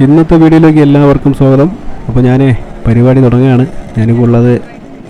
ഇന്നത്തെ വീഡിയോയിലേക്ക് എല്ലാവർക്കും സ്വാഗതം. അപ്പോൾ ഞാൻ പരിപാടി തുടങ്ങുകയാണ്. ഞാനിപ്പോൾ ഉള്ളത്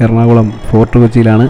എറണാകുളം ഫോർട്ട് കൊച്ചിയിലാണ്.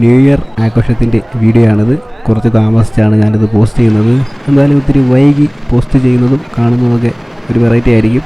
ന്യൂ ഇയർ ആഘോഷത്തിന്റെ വീഡിയോ ആണിത് കുറച്ച് താമസിച്ചാണ് ഞാനിത് പോസ്റ്റ് ചെയ്യുന്നത്. എന്തായാലും ഒത്തിരി വൈകി പോസ്റ്റ് ചെയ്യുന്നതും കാണുന്നതൊക്കെ ഒരു വെറൈറ്റി ആയിരിക്കും.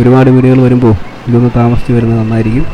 ഒരുപാട് വീഡിയോകൾ വരുമ്പോൾ ഇതൊന്ന് താമസിച്ച് വരുന്നത് നന്നായിരിക്കും.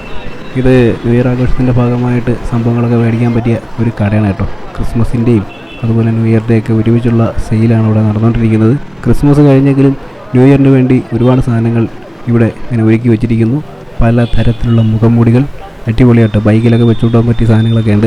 ഇത് ന്യൂ ഇയർ ആഘോഷത്തിന്റെ ഭാഗമായിട്ട് സംഭവങ്ങളൊക്കെ മേടിക്കാൻ പറ്റിയ ഒരു കടയാണ് കേട്ടോ. ക്രിസ്മസിന്റെയും അതുപോലെ ന്യൂ ഒക്കെ ഒരുമിച്ചുള്ള സെയിലാണ് ഇവിടെ നടന്നുകൊണ്ടിരിക്കുന്നത്. ക്രിസ്മസ് കഴിഞ്ഞെങ്കിലും ന്യൂ ഇയറിന് വേണ്ടി ഒരുപാട് സാധനങ്ങൾ ഇവിടെ ഇങ്ങനെ ഒരുക്കി വെച്ചിരിക്കുന്നു. പല തരത്തിലുള്ള മുഖംമൂടികൾ അടിപൊളിയായിട്ട് ബൈക്കിലൊക്കെ വെച്ചുകൊണ്ടാൻ പറ്റിയ സാധനങ്ങളൊക്കെ ഉണ്ട്.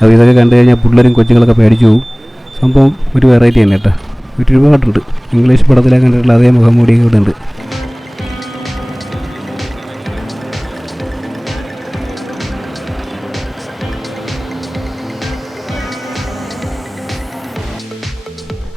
അപ്പോൾ ഇതൊക്കെ കണ്ടു കഴിഞ്ഞാൽ പിള്ളേരും കൊച്ചുങ്ങളൊക്കെ പേടിച്ചു പോകും. സംഭവം ഒരു വെറൈറ്റി തന്നെ കേട്ടോ. ഒരുപാടുണ്ട്. ഇംഗ്ലീഷ് പടത്തിലൊക്കെ കണ്ടിട്ടുള്ള അതേ മുഖംമൂടിയൊക്കെ ഇവിടെ ഉണ്ട്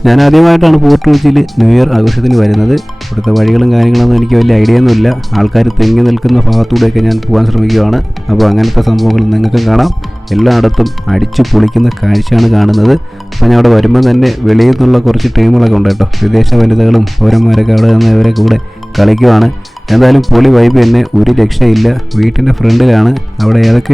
ഞാൻ ആദ്യമായിട്ടാണ് ഫോർട്ട് കൊച്ചിയിൽ ന്യൂ ഇയർ ആഘോഷത്തിന് വരുന്നത്. ഇവിടുത്തെ വഴികളും കാര്യങ്ങളൊന്നും എനിക്ക് വലിയ ഐഡിയ ഒന്നുമില്ല. ആൾക്കാർ തെങ്ങി നിൽക്കുന്ന ഭാഗത്തൂടെയൊക്കെ ഞാൻ പോകാൻ ശ്രമിക്കുകയാണ്. അപ്പോൾ അങ്ങനത്തെ സംഭവങ്ങൾ നിങ്ങൾക്ക് കാണാം. എല്ലായിടത്തും അടിച്ചു പൊളിക്കുന്ന കാഴ്ചയാണ് കാണുന്നത്. അപ്പോൾ ഞാൻ അവിടെ വരുമ്പോൾ തന്നെ വെളിയിൽ നിന്നുള്ള കുറച്ച് ടീമുകളൊക്കെ ഉണ്ട് കേട്ടോ. വിദേശ വനിതകളും പൗരന്മാരൊക്കെ അവിടെ നിന്ന് ഇവരെ കൂടെ കളിക്കുവാണ്. എന്തായാലും പൊളി വൈബ് തന്നെ ഒരു രക്ഷയില്ല. വീട്ടിന്റെ ഫ്രണ്ടിലാണ്. അവിടെ ഏതൊക്കെ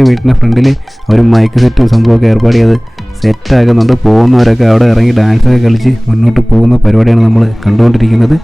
വീട്ടിന്റെ ഫ്രണ്ടിൽ അവർ മൈക്ക് സെറ്റും സംഭവമൊക്കെ ഏർപ്പാട് ചെയ്ത് സെറ്റാകുന്നുണ്ട് പോകുന്നവരൊക്കെ അവിടെ ഇറങ്ങി ഡാൻസൊക്കെ കളിച്ച് മുന്നോട്ട് പോകുന്ന പരിപാടിയാണ് നമ്മൾ കണ്ടുകൊണ്ടിരിക്കുന്നത്.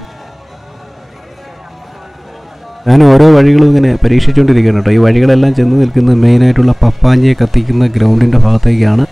ഞാൻ ഓരോ വഴികളും ഇങ്ങനെ പരീക്ഷിച്ചുകൊണ്ടിരിക്കുകയാണ് കേട്ടോ. ഈ വഴികളെല്ലാം ചെന്ന് നിൽക്കുന്നത് മെയിനായിട്ടുള്ള പപ്പാഞ്ചിയെ കത്തിക്കുന്ന ഗ്രൗണ്ടിന്റെ ഭാഗത്തേക്കാണ്.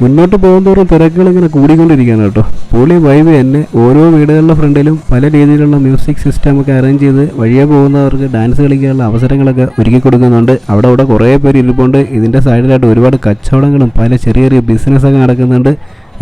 മുന്നോട്ട് പോകുന്തോറും തിരക്കുകൾ ഇങ്ങനെ കൂടിക്കൊണ്ടിരിക്കുകയാണ് കേട്ടോ. പുള്ളി വൈബ് തന്നെ ഓരോ വീടുകളുടെ ഫ്രണ്ടിലും പല രീതിയിലുള്ള മ്യൂസിക് സിസ്റ്റം ഒക്കെ അറേഞ്ച് ചെയ്ത് വഴിയെ പോകുന്നവർക്ക് ഡാൻസ് കളിക്കാനുള്ള അവസരങ്ങളൊക്കെ ഒരുക്കി കൊടുക്കുന്നുണ്ട്. അവിടെ അവിടെ കുറേ പേര് ഇരിപ്പുണ്ട്. ഇതിന്റെ സൈഡിലായിട്ട് ഒരുപാട് കച്ചവടങ്ങളും പല ചെറിയ ചെറിയ ബിസിനസ്സൊക്കെ നടക്കുന്നുണ്ട്.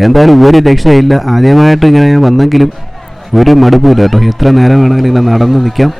എന്തായാലും ഒരു രക്ഷയില്ല ആദ്യമായിട്ട് ഇങ്ങനെ ഞാൻ വന്നെങ്കിലും ഒരു മടുപ്പില്ല കേട്ടോ. എത്ര നേരം വേണമെങ്കിലും ഇങ്ങനെ നടന്ന് നിൽക്കാം.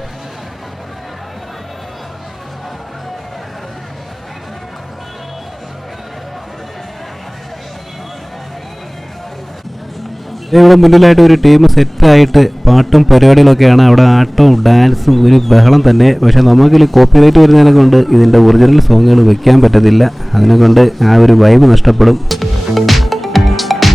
ഇവിടെ മുന്നിലായിട്ട് ഒരു ടീം സെറ്റായിട്ട് പാട്ടും പരിപാടികളൊക്കെയാണ്. അവിടെ ആട്ടവും ഡാൻസും ഒരു ബഹളം തന്നെ. പക്ഷെ നമുക്കിൽ കോപ്പി കോപ്പിറൈറ്റ് വരുന്നതിനെ കൊണ്ട് ഇതിന്റെ ഒറിജിനൽ സോങ്ങുകൾ വെക്കാൻ പറ്റത്തില്ല. അതിനെ കൊണ്ട് ആ ഒരു വൈബ് നഷ്ടപ്പെടും.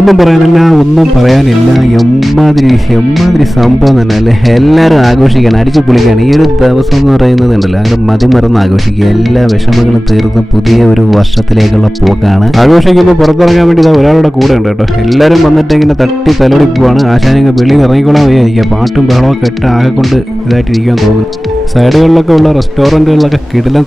ഒന്നും പറയാനല്ല ഒന്നും പറയാനില്ല. എമ്മാതിരി എമ്മാതിരി സംഭവം തന്നെ അല്ലേ? എല്ലാവരും ആഘോഷിക്കണം അടിച്ചു പൊളിക്കുകയാണ് ഈ ഒരു ദിവസം എന്ന് പറയുന്നത് ഉണ്ടല്ലോ അങ്ങനെ മതിമറന്ന് ആഘോഷിക്കുക. എല്ലാ വിഷമങ്ങളും തീർന്ന് പുതിയ ഒരു വർഷത്തിലേക്കുള്ള പോക്കാണ്. ആഘോഷിക്കുമ്പോൾ പുറത്തിറങ്ങാൻ വേണ്ടി ഇതാ ഒരാളുടെ കൂടെ ഉണ്ട് കേട്ടോ. എല്ലാവരും വന്നിട്ട് ഇങ്ങനെ തട്ടി തലോടി പോവാണ്. ആശാനിങ്ങ് വെളിയിൽ ഇറങ്ങിക്കോളാൻ വയ്യായിരിക്കുക. പാട്ടും ബഹളമൊക്കെ ഇട്ട് ആകെ കൊണ്ട് ഇതായിട്ടിരിക്കാൻ തോന്നുന്നു. സൈഡുകളിലൊക്കെ ഉള്ള റെസ്റ്റോറന്റുകളിലൊക്കെ കിടിലം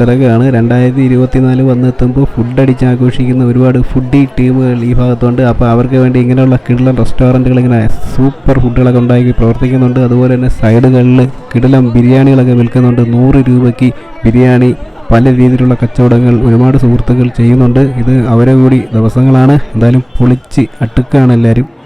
തിരക്കാണ്. രണ്ടായിരത്തി ഇരുപത്തിനാല് വന്നെത്തുമ്പോൾ ഫുഡ് അടിച്ച് ആഘോഷിക്കുന്ന ഒരുപാട് ഫുഡി ടീമുകൾ ഈ ഭാഗത്തുണ്ട്. അപ്പോൾ അവർക്ക് വേണ്ടി ഇങ്ങനെയുള്ള കിടിലം റെസ്റ്റോറന്റുകൾ ഇങ്ങനെ സൂപ്പർ ഫുഡുകളൊക്കെ ഉണ്ടാക്കി പ്രവർത്തിക്കുന്നുണ്ട്. അതുപോലെ തന്നെ സൈഡുകളിൽ കിടിലം ബിരിയാണികളൊക്കെ വിൽക്കുന്നുണ്ട്. നൂറ് രൂപയ്ക്ക് ബിരിയാണി പല രീതിയിലുള്ള കച്ചവടങ്ങൾ ഒരുപാട് സുഹൃത്തുക്കൾ ചെയ്യുന്നുണ്ട്. ഇത് അവരെ കൂടി ദിവസങ്ങളാണ്. എന്തായാലും പൊളിച്ച് അട്ടുക്കാണ് എല്ലാവരും.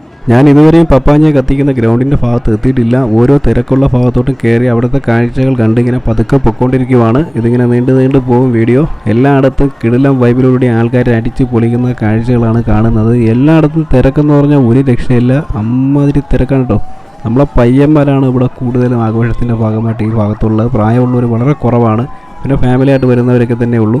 ഞാൻ ഇതുവരെയും പപ്പാഞ്ഞെ കത്തിക്കുന്ന ഗ്രൗണ്ടിന്റെ ഭാഗത്ത് എത്തിയിട്ടില്ല. ഓരോ തിരക്കുള്ള ഭാഗത്തോട്ടും കയറി അവിടുത്തെ കാഴ്ചകൾ കണ്ടിങ്ങനെ പതുക്കെ പൊക്കോണ്ടിരിക്കുവാണ് ഇതിങ്ങനെ നീണ്ടു നീണ്ടു പോകും വീഡിയോ. എല്ലായിടത്തും കിടിലം വൈബിലൂടെ ആൾക്കാർ അടിച്ചു പൊളിക്കുന്ന കാഴ്ചകളാണ് കാണുന്നത്. എല്ലായിടത്തും തിരക്കെന്ന് പറഞ്ഞാൽ ഒരു രക്ഷയില്ല. അമ്മാതിരി തിരക്കാണ് കേട്ടോ. നമ്മളെ പയ്യന്മാരാണ് ഇവിടെ കൂടുതലും ആഘോഷത്തിന്റെ ഭാഗമായിട്ട് ഈ ഭാഗത്തുള്ളത്. പ്രായമുള്ളവർ വളരെ കുറവാണ്. പിന്നെ ഫാമിലിയായിട്ട് വരുന്നവരൊക്കെ തന്നെ ഉള്ളൂ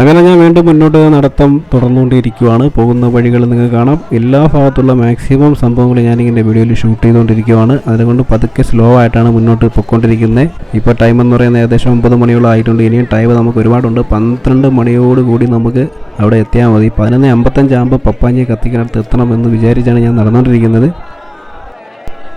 അങ്ങനെ ഞാൻ വീണ്ടും മുന്നോട്ട് നടത്തം തുടർന്നുകൊണ്ടിരിക്കുവാണ്. പോകുന്ന വഴികൾ നിങ്ങൾക്ക് കാണാം. എല്ലാ ഭാഗത്തുള്ള മാക്സിമം സംഭവങ്ങൾ ഞാനിങ്ങനെ വീഡിയോയിൽ ഷൂട്ട് ചെയ്തുകൊണ്ടിരിക്കുവാണ്. അതുകൊണ്ട് പതുക്കെ സ്ലോ ആയിട്ടാണ് മുന്നോട്ട് പൊയ്ക്കൊണ്ടിരിക്കുന്നത് ഇപ്പോൾ ടൈം എന്ന് പറയുന്നത് ഏകദേശം ഒമ്പത് മണിയോളം ആയിട്ടുണ്ട്. ഇനിയും ടൈം നമുക്ക് ഒരുപാടുണ്ട്. പന്ത്രണ്ട് മണിയോട് കൂടി നമുക്ക് അവിടെ എത്തിയാൽ മതി. പതിനൊന്ന് അമ്പത്തഞ്ചാകുമ്പോൾ പപ്പാഞ്ഞിയെ കത്തിക്കാനടുത്ത് എത്തണമെന്ന് വിചാരിച്ചാണ് ഞാൻ നടന്നുകൊണ്ടിരിക്കുന്നത്.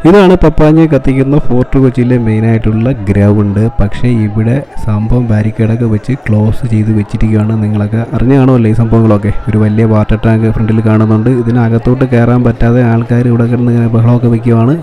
ഇതാണ് പപ്പാഞ്ഞ കത്തിക്കുന്ന ഫോർട്ട് കൊച്ചിയിലെ മെയിനായിട്ടുള്ള ഗ്രൗണ്ട്. പക്ഷേ ഇവിടെ സംഭവം ബാരിക്കേഡൊക്കെ വെച്ച് ക്ലോസ് ചെയ്ത് വെച്ചിരിക്കുകയാണ്. നിങ്ങളൊക്കെ അറിഞ്ഞു കാണുമല്ലോ ഈ സംഭവങ്ങളൊക്കെ? ഒരു വലിയ വാട്ടർ ടാങ്ക് ഫ്രണ്ടിൽ കാണുന്നുണ്ട്. ഇതിനകത്തോട്ട് കയറാൻ പറ്റാതെ ആൾക്കാർ ഇവിടെ കിടന്ന് ബഹളമൊക്കെ വയ്ക്കുവാണ്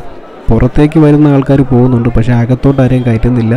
പുറത്തേക്ക് വരുന്ന ആൾക്കാർ പോകുന്നുണ്ട് പക്ഷേ അകത്തോട്ട് ആരെയും കയറ്റുന്നില്ല.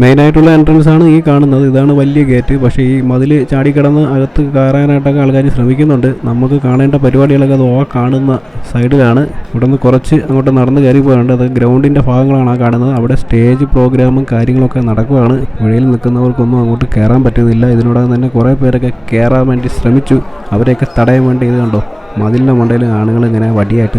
മെയിനായിട്ടുള്ള എൻട്രൻസ് ആണ് ഈ കാണുന്നത്. ഇതാണ് വലിയ ഗേറ്റ് പക്ഷേ ഈ മതിൽ ചാടിക്കിടന്ന് അകത്ത് കയറാനായിട്ടൊക്കെ ആൾക്കാർ ശ്രമിക്കുന്നുണ്ട്. നമുക്ക് കാണേണ്ട പരിപാടികളൊക്കെ അത് ഓ കാണുന്ന സൈഡിലാണ്. ഇവിടെ നിന്ന് കുറച്ച് അങ്ങോട്ട് നടന്ന് കയറി പോകാണ്ട് അത് ഗ്രൗണ്ടിന്റെ ഭാഗങ്ങളാണ് ആ കാണുന്നത്. അവിടെ സ്റ്റേജ് പ്രോഗ്രാമും കാര്യങ്ങളൊക്കെ നടക്കുകയാണ് വഴിയിൽ നിൽക്കുന്നവർക്കൊന്നും അങ്ങോട്ട് കയറാൻ പറ്റുന്നില്ല. ഇതിനോടകം തന്നെ കുറേ പേരൊക്കെ കയറാൻ വേണ്ടി ശ്രമിച്ചു. അവരെയൊക്കെ തടയാൻ വേണ്ടി ഇത് കണ്ടോ? മതിലിന്റെ മണ്ടയിൽ ആണുങ്ങൾ ഇങ്ങനെ വടിയായിട്ട്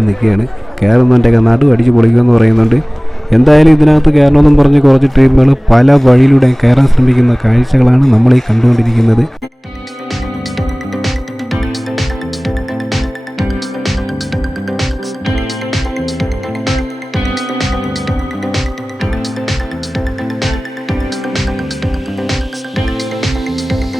നിൽക്കുകയാണ്. കയറുന്നതിന്റെയൊക്കെ നടു അടിച്ച് പൊളിക്കുമെന്ന് പറയുന്നുണ്ട്. എന്തായാലും ഇതിനകത്ത് കയറണമെന്നും പറഞ്ഞ് കുറച്ച് ടീമുകൾ പല വഴിയിലൂടെ കയറാൻ ശ്രമിക്കുന്ന കാഴ്ചകളാണ് നമ്മൾ ഈ കണ്ടുകൊണ്ടിരിക്കുന്നത്.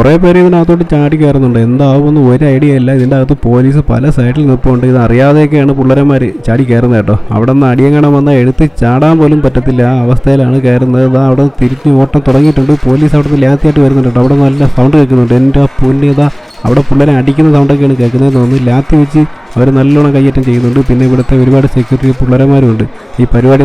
കുറേ പേര് ഇതിനകത്തോട്ട് ചാടി കയറുന്നുണ്ട്. എന്താവുമെന്ന് ഒരു ഐഡിയ ഇല്ല. ഇതിന്റെ അകത്ത് പോലീസ് പല സൈഡിൽ നിൽപ്പുണ്ട്. ഇത് അറിയാതെയൊക്കെയാണ് പിള്ളേരന്മാർ ചാടി കയറുന്നത് കേട്ടോ. അവിടെ നിന്ന് അടിയങ്ങണം വന്നാൽ എടുത്ത് ചാടാൻ പോലും പറ്റത്തില്ല. ആ അവസ്ഥയിലാണ് കയറുന്നത്. ഇതാ അവിടെ തിരിഞ്ഞ് ഓട്ടം തുടങ്ങിയിട്ടുണ്ട്. പോലീസ് അവിടെ നിന്ന് ലാത്തിയായിട്ട് വരുന്നുണ്ട് കേട്ടോ. അവിടെ നല്ല സൗണ്ട് കേൾക്കുന്നുണ്ട്. എന്റെ പുല്ല് ഇതാ അവിടെ പിള്ളേരെ അടിക്കുന്ന സൗണ്ടൊക്കെയാണ് കേൾക്കുന്നത് തോന്നുന്നു. ലാത്തി വെച്ച് അവർ നല്ലോണം കയ്യേറ്റം ചെയ്യുന്നുണ്ട്. പിന്നെ ഇവിടുത്തെ ഒരുപാട് സെക്യൂരിറ്റി പിള്ളേരന്മാരുണ്ട്. ഈ പരിപാടി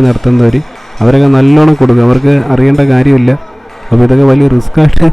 നടത്തുന്നവർ അവരൊക്കെ നല്ലോണം കൊടുക്കും. അവർക്ക് അറിയേണ്ട കാര്യമില്ല. അപ്പോൾ ഇതൊക്കെ വലിയ റിസ്ക് ആയിട്ട്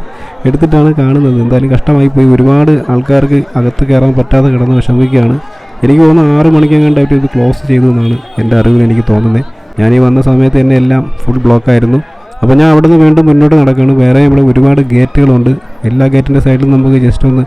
എടുത്തിട്ടാണ് കാണുന്നത്. എന്തായാലും കഷ്ടമായി പോയി. ഒരുപാട് ആൾക്കാർക്ക് അകത്ത് കയറാൻ പറ്റാതെ കിടന്ന് വിഷമിക്കുകയാണ്. എനിക്ക് തോന്നുന്നു ആറ് മണിക്കെങ്ങാണ്ടായിട്ട് ഇത് ക്ലോസ് ചെയ്തു എന്നാണ് എന്റെ അറിവിൽ എനിക്ക് തോന്നുന്നത് ഞാൻ ഈ വന്ന സമയത്ത് തന്നെ എല്ലാം ഫുൾ ബ്ലോക്കായിരുന്നു അപ്പോൾ ഞാൻ അവിടെ നിന്ന് വീണ്ടും മുന്നോട്ട് നടക്കുകയാണ്. വേറെ ഇവിടെ ഒരുപാട് ഗേറ്റുകളുണ്ട് എല്ലാ ഗേറ്റിന്റെ സൈഡിലും നമുക്ക് ജസ്റ്റ് ഒന്ന്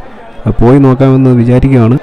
പോയി നോക്കാമെന്ന് വിചാരിക്കുകയാണ്.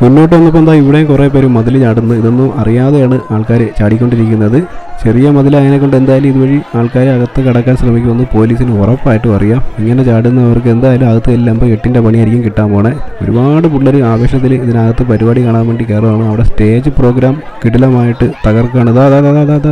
മുന്നോട്ട് വന്നപ്പോൾ എന്താ ഇവിടെയും കുറേ പേര് മതിൽ ചാടുന്നു. ഇതൊന്നും അറിയാതെയാണ് ആൾക്കാർ ചാടിക്കൊണ്ടിരിക്കുന്നത്. ചെറിയ മതിൽ അതിനെ കൊണ്ട് എന്തായാലും ഇതുവഴി ആൾക്കാരെ അകത്ത് കടക്കാൻ ശ്രമിക്കുമെന്ന് പോലീസിന് ഉറപ്പായിട്ടും അറിയാം. ഇങ്ങനെ ചാടുന്നവർക്ക് എന്തായാലും അകത്ത് ചെല്ലുമ്പോൾ എട്ടിന്റെ പണിയായിരിക്കും കിട്ടാൻ പോണേ. ഒരുപാട് പിള്ളേർ ആവേശത്തിൽ ഇതിനകത്ത് പരിപാടി കാണാൻ വേണ്ടി കയറുകയാണ് അവിടെ സ്റ്റേജ് പ്രോഗ്രാം കിടിലമായിട്ട് തകർക്കുകയാണ് അതാ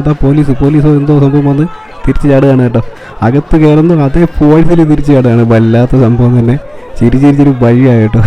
അതാ പോലീസ് പോലീസോ എന്തോ സംഭവം വന്ന് തിരിച്ചു ചാടുകയാണ് കേട്ടോ. അകത്ത് കയറുന്നു അതേ ഫോഴ്സിൽ തിരിച്ചു ചാടുകയാണ്. വല്ലാത്ത സംഭവം തന്നെ. ചിരി ചിരി ചിരി വഴിയായിട്ടോ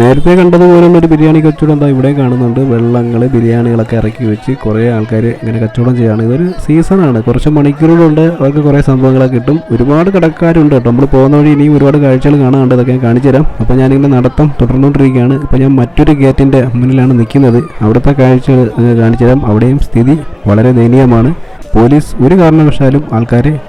നേരത്തെ കണ്ടതുപോലുള്ള ഒരു ബിരിയാണി കച്ചവടം എന്താ ഇവിടെ കാണുന്നുണ്ട്. വെള്ളങ്ങൾ ബിരിയാണികളൊക്കെ ഇറക്കി വെച്ച് കുറേ ആൾക്കാർ ഇങ്ങനെ കച്ചവടം ചെയ്യുകയാണ് ഇതൊരു സീസണാണ്. കുറച്ച് മണിക്കൂറുകളുണ്ട് അവർക്ക് കുറേ സംഭവങ്ങളൊക്കെ കിട്ടും. ഒരുപാട് കടക്കാരുണ്ട് കേട്ടോ. നമ്മൾ പോകുന്ന വഴി ഇനിയും ഒരുപാട് കാഴ്ചകൾ കാണാനുണ്ട്. ഇതൊക്കെ ഞാൻ കാണിച്ചു തരാം. അപ്പോൾ ഞാനിങ്ങനെ നടത്തം തുടർന്നുകൊണ്ടിരിക്കുകയാണ് ഇപ്പോൾ ഞാൻ മറ്റൊരു ഗേറ്റിന്റെ മുന്നിലാണ് നിൽക്കുന്നത്. അവിടുത്തെ കാഴ്ചകൾ കാണിച്ചുതരാം കാണിച്ചു തരാം. അവിടെയും സ്ഥിതി വളരെ ദയനീയമാണ്. പോലീസ് ഒരു കാരണവശാലും ആൾക്കാരെ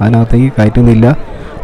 അതിനകത്തേക്ക് കയറ്റുന്നില്ല.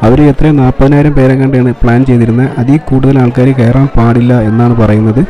അവർ എത്രയും നാൽപ്പതിനായിരം പേരെ കണ്ടാണ് പ്ലാൻ ചെയ്തിരുന്നത്. അതിൽ കൂടുതൽ ആൾക്കാർ കയറാൻ പാടില്ല എന്നാണ് പറയുന്നത്.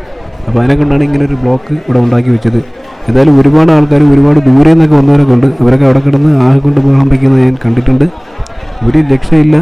അപ്പോൾ അതിനെ കൊണ്ടാണ് ഇങ്ങനെ ഒരു ബ്ലോക്ക് ഇവിടെ ഉണ്ടാക്കി വെച്ചത്. ഏതായാലും ഒരുപാട് ആൾക്കാർ ഒരുപാട് ദൂരെ നിന്നൊക്കെ വന്നവരൊക്കെ ഉണ്ട് അവരൊക്കെ അവിടെ കിടന്ന് ആകെ കൊണ്ട് ബഹളം വയ്ക്കുന്നത് ഞാൻ കണ്ടിട്ടുണ്ട്. ഒരു രക്ഷയില്ല.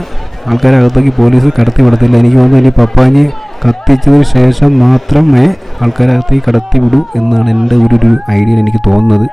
ആൾക്കാരെ അകത്തേക്ക് പോലീസ് കടത്തി വിടത്തില്ല. എനിക്ക് തോന്നുന്നു ഇനി പപ്പാഞ്ഞി കത്തിച്ചതിന് ശേഷം മാത്രമേ ആൾക്കാരകത്തേക്ക് കടത്തി വിടൂ എന്നാണ് എന്റെ ഒരു ഒരു ഐഡിയ എനിക്ക് തോന്നുന്നത്.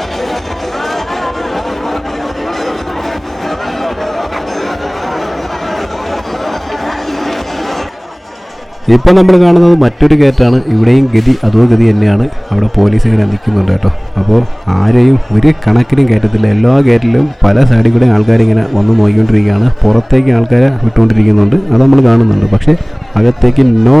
ഇപ്പോൾ നമ്മൾ കാണുന്നത് മറ്റൊരു ഗേറ്റാണ് ഇവിടെയും ഗതി അതോ ഗതി തന്നെയാണ്. അവിടെ പോലീസ് ഇങ്ങനെ നിൽക്കുന്നുണ്ട് കേട്ടോ. അപ്പോൾ ആരെയും ഒരു കണക്കിനും കയറ്റത്തില്ല. എല്ലാ ഗേറ്റിലും പല സൈഡിൽ കൂടെ ആൾക്കാരിങ്ങനെ വന്ന് നോക്കിക്കൊണ്ടിരിക്കുകയാണ്. പുറത്തേക്ക് ആൾക്കാരെ വിട്ടുകൊണ്ടിരിക്കുന്നുണ്ട്. അത് നമ്മൾ കാണുന്നുണ്ട്. പക്ഷേ അകത്തേക്ക് നോ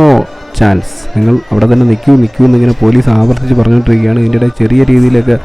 ചാൻസ് നിങ്ങൾ അവിടെ തന്നെ നിൽക്കൂ നിൽക്കൂ എന്നിങ്ങനെ പോലീസ് ആവർത്തിച്ച് പറഞ്ഞുകൊണ്ടിരിക്കുകയാണ്. ഇതിന്റെ ചെറിയ രീതിയിലൊക്കെ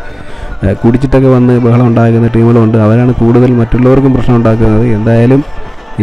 കുടിച്ചിട്ടൊക്കെ വന്ന് ബഹളം ഉണ്ടാക്കുന്ന ടീമുകളുണ്ട് അവരാണ് കൂടുതൽ മറ്റുള്ളവർക്കും പ്രശ്നം ഉണ്ടാക്കുന്നത്. എന്തായാലും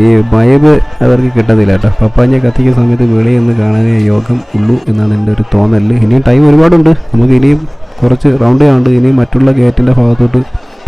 ഈ വൈബ് അവർക്ക് കിട്ടത്തില്ല കേട്ടോ. പപ്പാഞ്ഞ കത്തിക്കുന്ന സമയത്ത് വെളിയിൽ നിന്ന് കാണാനേ യോഗം ഉള്ളൂ എന്നാണ് എന്റെ ഒരു തോന്നൽ. ഇനിയും ടൈം ഒരുപാടുണ്ട്. നമുക്ക് ഇനിയും കുറച്ച് റൗണ്ട് ചെയ്യാണ്ട് ഇനിയും മറ്റുള്ള ഗേറ്റിന്റെ ഭാഗത്തോട്ട്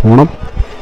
പോകണം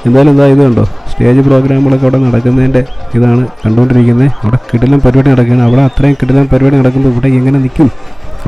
എന്തായാലും എന്താ ഇത് കണ്ടോ? സ്റ്റേജ് പ്രോഗ്രാമുകളൊക്കെ അവിടെ നടക്കുന്നതിന്റെ ഇതാണ് കണ്ടുകൊണ്ടിരിക്കുന്നത്. അവിടെ കിടിലം പരിപാടി നടക്കുകയാണ്. അവിടെ അത്രയും കിടിലം പരിപാടി നടക്കുമ്പോൾ ഇവിടെ എങ്ങനെ നിൽക്കും?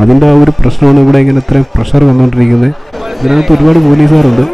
അതിന്റെ ആ ഒരു പ്രശ്നമാണ് ഇവിടെ ഇങ്ങനെ ഇത്രയും പ്രഷർ വന്നുകൊണ്ടിരിക്കുന്നത്. ഇതിനകത്ത് ഒരുപാട് പോലീസുകാരുണ്ട്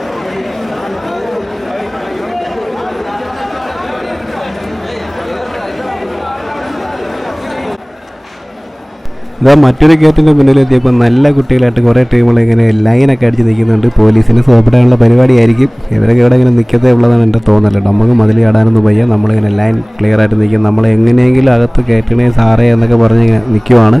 ഇതാ മറ്റൊരു ഗേറ്റിന്റെ മുന്നിലെത്തിയപ്പോൾ നല്ല കുട്ടികളായിട്ട് കുറേ ടീമുകൾ ഇങ്ങനെ ലൈനൊക്കെ അടിച്ച് നിൽക്കുന്നുണ്ട്. പോലീസിനെ സോപ്പിടാനുള്ള പരിപാടിയായിരിക്കും. ഇവരൊക്കെ ഇവിടെ ഇങ്ങനെ നിൽക്കത്തേ ഉള്ളതാണ് എന്റെ തോന്നൽ നമുക്ക് മതിൽ ചാടാനൊന്നും വയ്യ. നമ്മളിങ്ങനെ ലൈൻ ക്ലിയർ ആയിട്ട് നിൽക്കും. നമ്മൾ എങ്ങനെയെങ്കിലും അകത്ത് കയറ്റണേ സാറേ എന്നൊക്കെ പറഞ്ഞ് നിൽക്കുവാണ്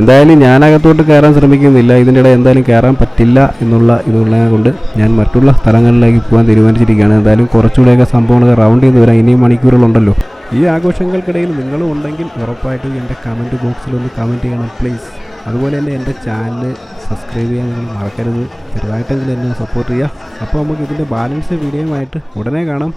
എന്തായാലും ഞാൻ അകത്തോട്ട് കയറാൻ ശ്രമിക്കുന്നില്ല. ഇതിന്റെ ഇടയിൽ എന്തായാലും കയറാൻ പറ്റില്ല എന്നുള്ള ഇതുള്ളത് കൊണ്ട് ഞാൻ മറ്റുള്ള സ്ഥലങ്ങളിലേക്ക് പോകാൻ തീരുമാനിച്ചിരിക്കുകയാണ്. എന്തായാലും കുറച്ചുകൂടെയൊക്കെ സംഭവങ്ങളൊക്കെ റൗണ്ട് ചെയ്ത് വരാം. ഇനിയും മണിക്കൂറുകളുണ്ടല്ലോ. ഈ ആഘോഷങ്ങൾക്കിടയിൽ നിങ്ങളും ഉണ്ടെങ്കിൽ ഉറപ്പായിട്ടും എന്റെ കമന്റ് ബോക്സിൽ ഒന്ന് കമന്റ് ചെയ്യണം പ്ലീസ് അതുപോലെ തന്നെ എന്റെ ചാനൽ സബ്സ്ക്രൈബ് ചെയ്യാൻ നിങ്ങൾ മറക്കരുത്. ചെറുതായിട്ടെങ്കിലും എന്നെ സപ്പോർട്ട് ചെയ്യുക. അപ്പോൾ നമുക്ക് ഇതിന്റെ ബാലൻസ് വീഡിയോയുമായിട്ട് ഉടനെ കാണാം.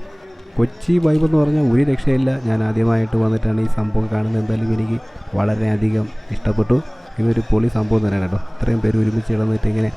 കൊച്ചി വൈബ് എന്ന് പറഞ്ഞാൽ ഒരു രക്ഷയില്ല. ഞാൻ ആദ്യമായിട്ട് വന്നിട്ടാണ് ഈ സംഭവം കാണുന്നത്. എന്തായാലും എനിക്ക് വളരെയധികം ഇഷ്ടപ്പെട്ടു. ഇതൊരു പൊളി സംഭവം തന്നെയാണ് കേട്ടോ. ഇത്രയും പേര് ഒരുമിച്ച് കിടന്നിട്ട് ഇങ്ങനെ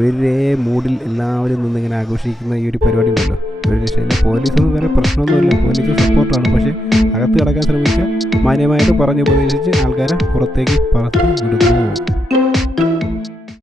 ഒരേ മൂഡിൽ എല്ലാവരും നിന്ന് ഇങ്ങനെ ആഘോഷിക്കുന്ന ഈ ഒരു പരിപാടി ഉണ്ടല്ലോ. ഒരു രക്ഷയില്ല. പോലീസൊന്നും വരെ പ്രശ്നമൊന്നുമില്ല. പോലീസ് സപ്പോർട്ടാണ്. പക്ഷേ അകത്ത് കിടക്കാൻ ശ്രമിച്ചാൽ മാന്യമായിട്ട് പറഞ്ഞ് ഉപദേശിച്ച് ആൾക്കാരെ പുറത്തേക്ക് പറത്തി വിടുന്നു.